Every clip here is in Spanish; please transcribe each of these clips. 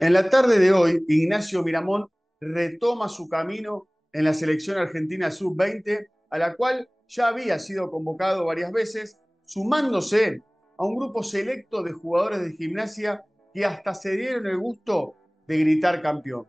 En la tarde de hoy, Ignacio Miramón retoma su camino en la selección argentina sub-20, a la cual ya había sido convocado varias veces, sumándose a un grupo selecto de jugadores de gimnasia que hasta se dieron el gusto de gritar campeón.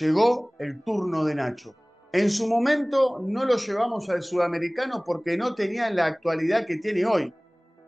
Llegó el turno de Nacho. En su momento no lo llevamos al sudamericano porque no tenía la actualidad que tiene hoy,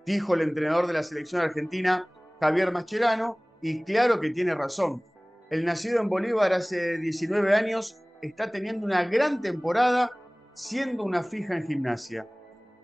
dijo el entrenador de la selección argentina, Javier Mascherano, y claro que tiene razón. El nacido en Bolívar hace 19 años está teniendo una gran temporada siendo una fija en gimnasia.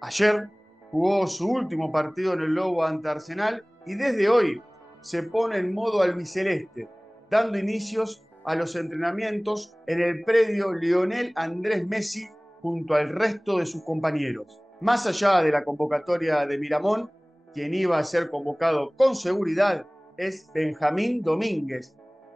Ayer jugó su último partido en el Lobo ante Arsenal y desde hoy se pone en modo albiceleste, dando inicios a los entrenamientos en el predio Lionel Andrés Messi junto al resto de sus compañeros. Más allá de la convocatoria de Miramón, quien iba a ser convocado con seguridad es Benjamín Domínguez,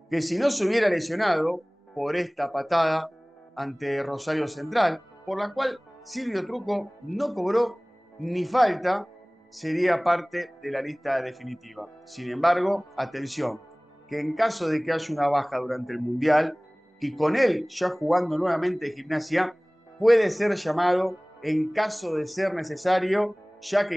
que si no se hubiera lesionado por esta patada ante Rosario Central, por la cual Silvio Truco no cobró ni falta, sería parte de la lista definitiva. Sin embargo, atención, que en caso de que haya una baja durante el Mundial y con él ya jugando nuevamente gimnasia, puede ser llamado en caso de ser necesario, ya que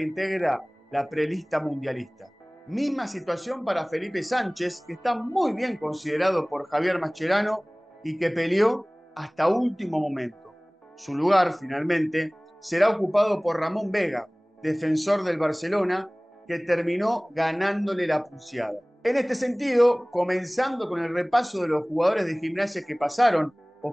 integra la prelista mundialista. Misma situación para Felipe Sánchez, que está muy bien considerado por Javier Mascherano y que peleó hasta último momento. Su lugar, finalmente, será ocupado por Ramón Vega, defensor del Barcelona, que terminó ganándole la pulseada. En este sentido, comenzando con el repaso de los jugadores de gimnasia que pasaron o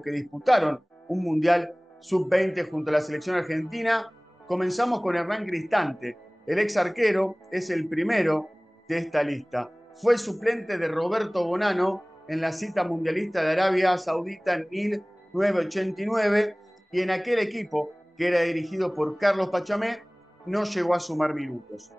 que disputaron un Mundial Sub-20 junto a la selección argentina, comenzamos con Hernán Cristante. El ex arquero es el primero esta lista. Fue suplente de Roberto Bonano en la cita mundialista de Arabia Saudita en 1989 y en aquel equipo, que era dirigido por Carlos Pachamé, no llegó a sumar minutos.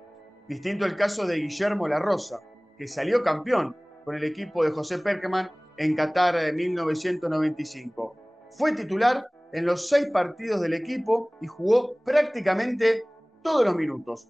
Distinto el caso de Guillermo La Rosa, que salió campeón con el equipo de José Perkeman en Qatar de 1995. Fue titular en los seis partidos del equipo y jugó prácticamente todos los minutos.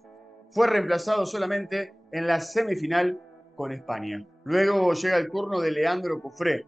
Fue reemplazado solamente en la semifinal con España. Luego llega el turno de Leandro Cufré.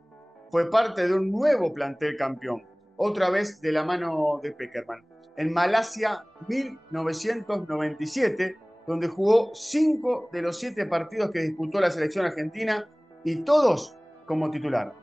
Fue parte de un nuevo plantel campeón, otra vez de la mano de Peckerman. En Malasia 1997, donde jugó cinco de los siete partidos que disputó la selección argentina y todos como titular.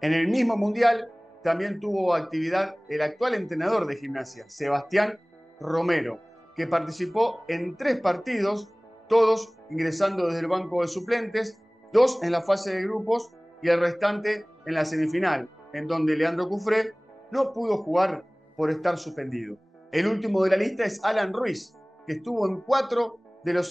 En el mismo mundial también tuvo actividad el actual entrenador de gimnasia, Sebastián Romero, que participó en tres partidos, todos ingresando desde el banco de suplentes, dos en la fase de grupos y el restante en la semifinal, en donde Leandro Cufré no pudo jugar por estar suspendido. El último de la lista es Alan Ruiz, que estuvo en cuatro de los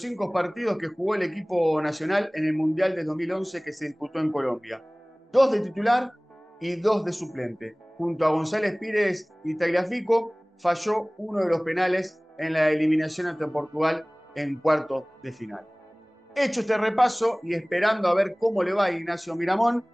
cinco partidos que jugó el equipo nacional en el Mundial de 2011 que se disputó en Colombia. Dos de titular y dos de suplente. Junto a González Pires y Tagliafico, falló uno de los penales en la eliminación ante Portugal en cuarto de final. Hecho este repaso y esperando a ver cómo le va a Ignacio Miramón,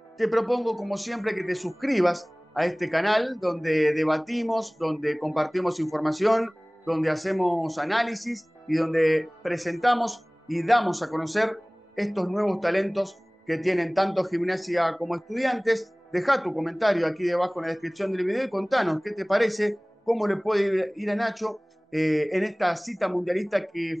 te propongo como siempre que te suscribas a este canal donde debatimos, donde compartimos información, donde hacemos análisis y donde presentamos y damos a conocer estos nuevos talentos que tienen tanto gimnasia como estudiantes. Deja tu comentario aquí debajo en la descripción del video y contanos qué te parece, cómo le puede ir a Nacho eh, en esta cita mundialista que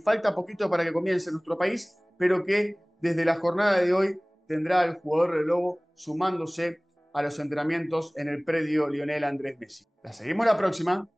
falta poquito para que comience en nuestro país, pero que desde la jornada de hoy tendrá el jugador de Lobo sumándose a los entrenamientos en el predio Lionel Andrés Messi. La seguimos la próxima.